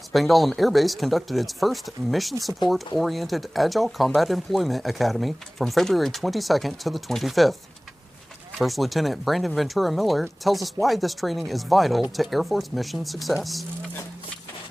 Spangdahlem Air Base conducted its first mission support oriented Agile Combat Employment Academy from February 22nd to the 25th. First Lieutenant Brandon Ventura Miller tells us why this training is vital to Air Force mission success.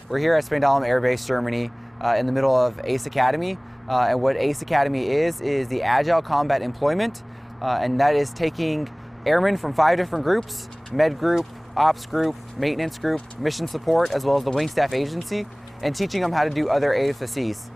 We're here at Spangdahlem Air Base, Germany, uh, in the middle of ACE Academy. Uh, and what ACE Academy is, is the Agile Combat Employment, uh, and that is taking airmen from five different groups, med group, ops group, maintenance group, mission support, as well as the wing staff agency, and teaching them how to do other AFSCs.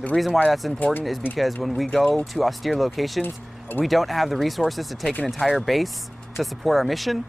The reason why that's important is because when we go to austere locations, we don't have the resources to take an entire base to support our mission.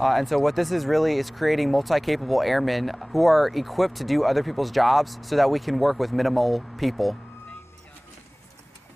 Uh, and so what this is really is creating multi-capable airmen who are equipped to do other people's jobs so that we can work with minimal people.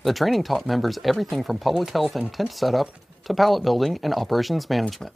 The training taught members everything from public health and tent setup to pallet building and operations management.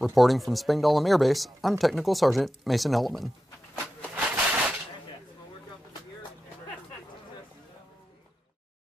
Reporting from Spangdahlem Air Base, I'm Technical Sergeant Maeson Elleman.